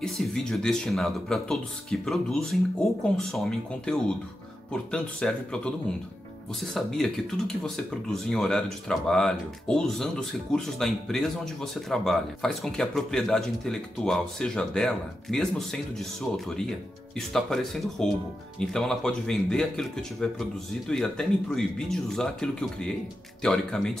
Esse vídeo é destinado para todos que produzem ou consomem conteúdo, portanto serve para todo mundo. Você sabia que tudo que você produz em horário de trabalho ou usando os recursos da empresa onde você trabalha faz com que a propriedade intelectual seja dela, mesmo sendo de sua autoria? Isso está parecendo roubo, então ela pode vender aquilo que eu tiver produzido e até me proibir de usar aquilo que eu criei? Teoricamente,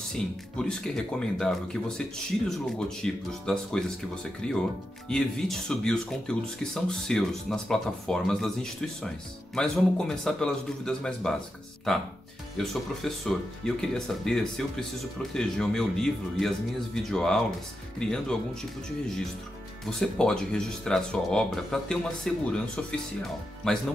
sim. Por isso que é recomendável que você tire os logotipos das coisas que você criou e evite subir os conteúdos que são seus nas plataformas das instituições. Mas vamos começar pelas dúvidas mais básicas. Tá, eu sou professor e eu queria saber se eu preciso proteger o meu livro e as minhas videoaulas criando algum tipo de registro. Você pode registrar sua obra para ter uma segurança oficial, mas não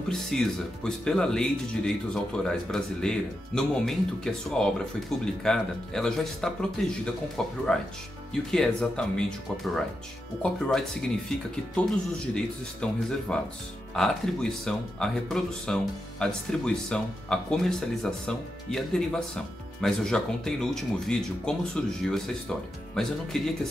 precisa, pois pela Lei de Direitos Autorais brasileira, no momento que a sua obra foi publicada, ela já está protegida com copyright. E o que é exatamente o copyright? O copyright significa que todos os direitos estão reservados a atribuição, a reprodução, a distribuição, a comercialização e a derivação. Mas eu já contei no último vídeo como surgiu essa história. Mas eu não queria que as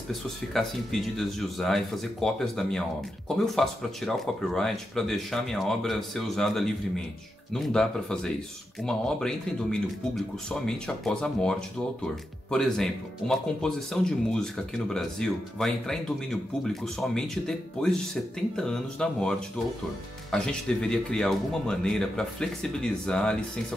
pessoas ficassem impedidas de usar e fazer cópias da minha obra. Como eu faço para tirar o copyright para deixar minha obra ser usada livremente? Não dá para fazer isso. Uma obra entra em domínio público somente após a morte do autor. Por exemplo, uma composição de música aqui no Brasil vai entrar em domínio público somente depois de 70 anos da morte do autor a gente deveria criar alguma maneira para flexibilizar a licença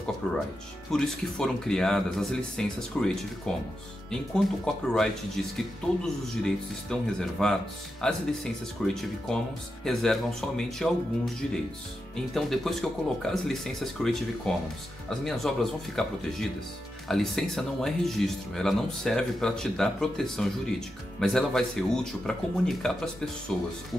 copyright. Por isso que foram criadas as licenças Creative Commons. Enquanto o copyright diz que todos os direitos estão reservados, as licenças Creative Commons reservam somente alguns direitos. Então, depois que eu colocar as licenças Creative Commons, as minhas obras vão ficar protegidas? A licença não é registro, ela não serve para te dar proteção jurídica, mas ela vai ser útil para comunicar para as pessoas o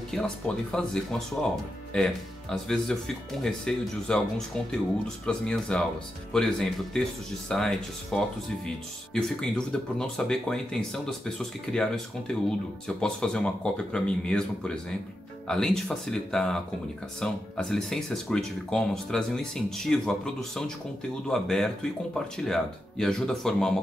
que elas podem fazer com a sua obra. É, às vezes eu fico com receio de usar alguns conteúdos para as minhas aulas, por exemplo, textos de sites, fotos e vídeos. Eu fico em dúvida por não saber qual é a intenção das pessoas que criaram esse conteúdo, se eu posso fazer uma cópia para mim mesmo, por exemplo. Além de facilitar a comunicação, as licenças Creative Commons trazem um incentivo à produção de conteúdo aberto e compartilhado, e ajuda a formar uma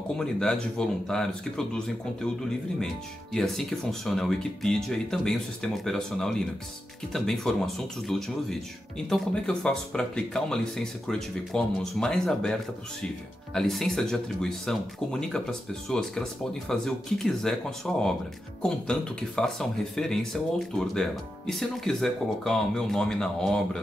comunidade de voluntários que produzem conteúdo livremente. E é assim que funciona a Wikipedia e também o sistema operacional Linux, que também foram assuntos do último vídeo. Então, como é que eu faço para aplicar uma licença Creative Commons mais aberta possível? A licença de atribuição comunica para as pessoas que elas podem fazer o que quiser com a sua obra, contanto que façam referência ao autor dela. E se não quiser colocar o meu nome na obra,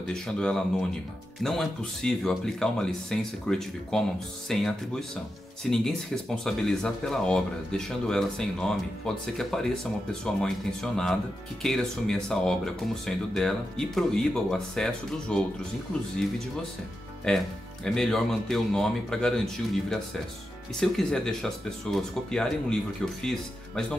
deixando ela anônima? Não é possível aplicar uma licença Creative Commons sem atribuição. Se ninguém se responsabilizar pela obra, deixando ela sem nome, pode ser que apareça uma pessoa mal intencionada que queira assumir essa obra como sendo dela e proíba o acesso dos outros, inclusive de você. É, é melhor manter o nome para garantir o livre acesso. E se eu quiser deixar as pessoas copiarem um livro que eu fiz, mas não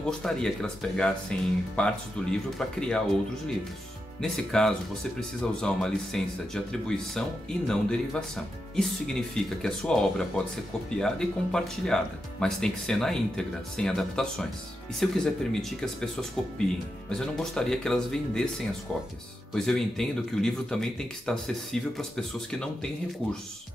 gostaria que elas pegassem partes do livro para criar outros livros? Nesse caso, você precisa usar uma licença de atribuição e não derivação. Isso significa que a sua obra pode ser copiada e compartilhada, mas tem que ser na íntegra, sem adaptações. E se eu quiser permitir que as pessoas copiem, mas eu não gostaria que elas vendessem as cópias? Pois eu entendo que o livro também tem que estar acessível para as pessoas que não têm recursos.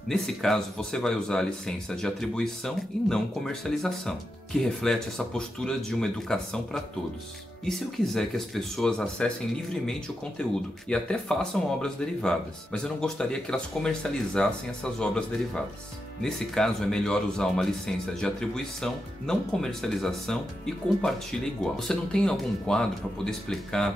Nesse caso, você vai usar a licença de atribuição e não comercialização, que reflete essa postura de uma educação para todos. E se eu quiser que as pessoas acessem livremente o conteúdo e até façam obras derivadas, mas eu não gostaria que elas comercializassem essas obras derivadas? Nesse caso, é melhor usar uma licença de atribuição, não comercialização e compartilha igual. Você não tem algum quadro para poder explicar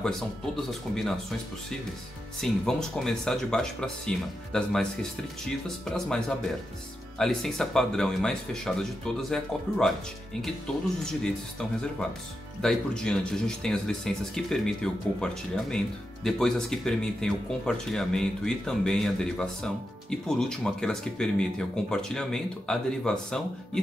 quais são todas as combinações possíveis? Sim, vamos começar de baixo para cima, das mais restritivas para as mais abertas. A licença padrão e mais fechada de todas é a copyright, em que todos os direitos estão reservados. Daí por diante, a gente tem as licenças que permitem o compartilhamento, depois as que permitem o compartilhamento e também a derivação, e por último, aquelas que permitem o compartilhamento, a derivação e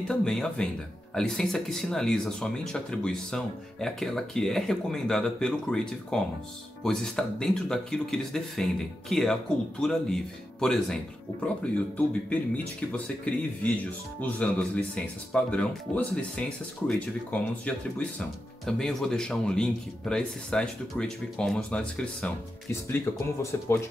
também a venda. A licença que sinaliza somente a atribuição é aquela que é recomendada pelo Creative Commons, pois está dentro daquilo que eles defendem, que é a cultura livre. Por exemplo, o próprio YouTube permite que você crie vídeos usando as licenças padrão ou as licenças Creative Commons de atribuição. Também eu vou deixar um link para esse site do Creative Commons na descrição, que explica como você pode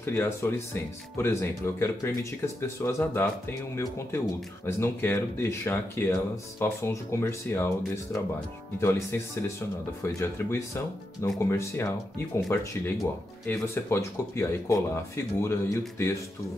criar sua licença. Por exemplo, eu quero permitir que as pessoas adaptem o meu conteúdo, mas não quero deixar que elas façam uso comercial desse trabalho. Então a licença selecionada foi de atribuição, não comercial e compartilha igual. E aí você pode copiar e colar a figura e o texto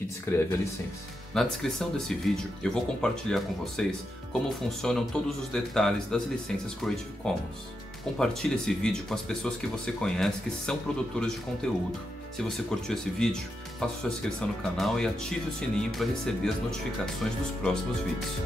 que descreve a licença. Na descrição desse vídeo eu vou compartilhar com vocês como funcionam todos os detalhes das licenças Creative Commons. Compartilhe esse vídeo com as pessoas que você conhece que são produtoras de conteúdo. Se você curtiu esse vídeo, faça sua inscrição no canal e ative o sininho para receber as notificações dos próximos vídeos.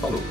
Falou!